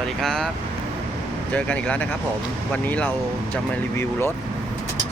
วัสดีครับ เจอกันอีกแล้วนะครับผม วันนี้เราจะมารีวิวรถ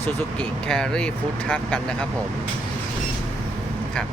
Suzuki Carry Food Truck กันนะครับผม ครับ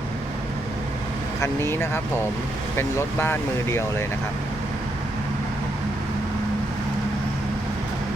คันนี้นะครับผม เป็นรถบ้านมือเดียวเลยนะครับ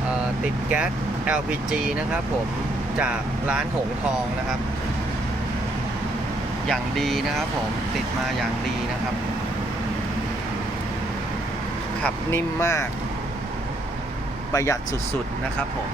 เอ่อติดแก๊ส LPG นะครับผมจากร้านหงทองนะครับ อย่างดีนะครับผม ติดมาอย่างดีนะครับ ขับนิ่มมาก ประหยัดสุดๆนะครับผม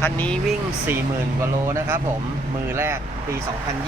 คันนี้วิ่ง 40,000 กว่าโลนะครับผม มือแรกปี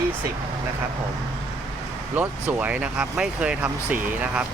2020 นะครับผม รถสวยนะครับ ไม่เคยทำสีนะครับ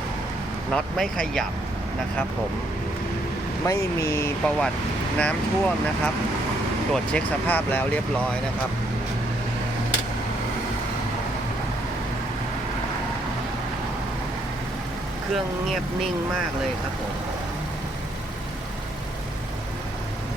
น็อตไม่ขยับนะครับผมไม่มีประวัติน้ำท่วมนะครับ ตรวจเช็คสภาพแล้วเรียบร้อยนะครับ เครื่องเงียบนิ่งมากเลยครับผม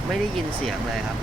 ไม่ได้ยินเสียงเลยครับ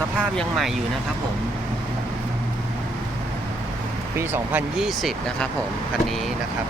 สภาพยังใหม่อยู่นะครับผม ปี 2020 นะครับผม คันนี้นะครับ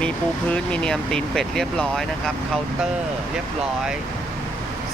มีปูพื้นมีเนียมตีนเป็ดเรียบร้อยนะครับเคาน์เตอร์เรียบร้อย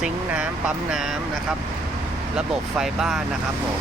ซิงค์น้ำปั๊มน้ำนะครับ ระบบไฟบ้านนะครับผม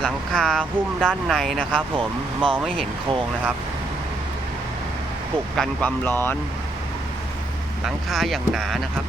หลังคาหุ้มด้านในนะครับผมมองไม่เห็นโครงนะครับปลุกกันความร้อน หลังคาอย่างหนานะครับ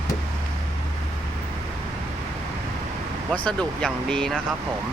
วัสดุอย่างดีนะครับผม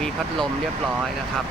มีพัดลมเรียบร้อยนะครับ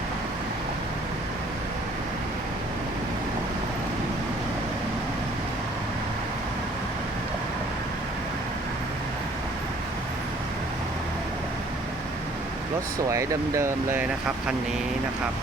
รถสวยเดิมๆเลยนะครับ คันนี้นะครับ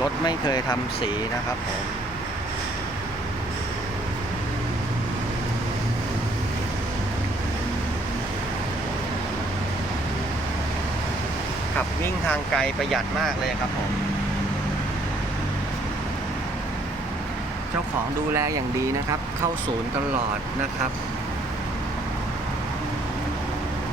รถไม่เคยทำสีนะครับผมขับวิ่งทางไกลประหยัดมากเลยครับผม เจ้าของดูแลอย่างดีนะครับ เข้าศูนย์ตลอดนะครับ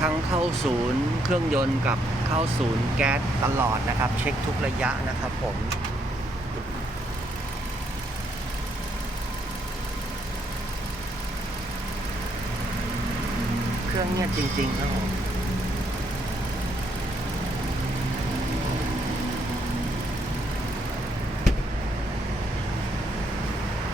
ทั้งเข้าศูนย์เครื่องยนต์กับเข้าศูนย์แก๊สตลอดนะครับ เช็คทุกระยะนะครับผมเครื่องเงียบจริง ๆ ครับผม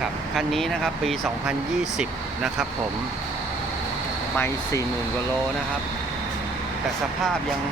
ครับคันนี้นะครับปี 2020 นะครับผม ไม่สี่หมื่นกว่าโลนะครับ แต่สภาพยัง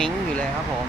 นิ้งอยู่เลยครับผม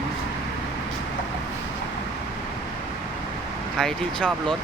ใครที่ชอบรถ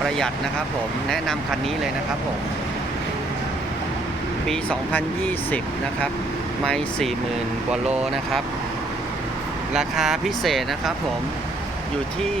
ประหยัดนะครับผมแนะนำคันนี้เลยนะครับผม ปี 2020 นะครับ ไม่สี่หมื่นกว่าโลนะครับ ราคาพิเศษนะครับผมอยู่ที่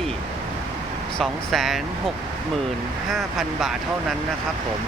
265,000 บาทเท่านั้นนะครับผม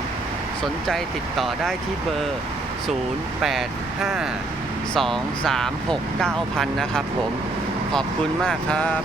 สนใจติดต่อได้ที่เบอร์ 0852369000 นะครับผมขอบคุณมากครับ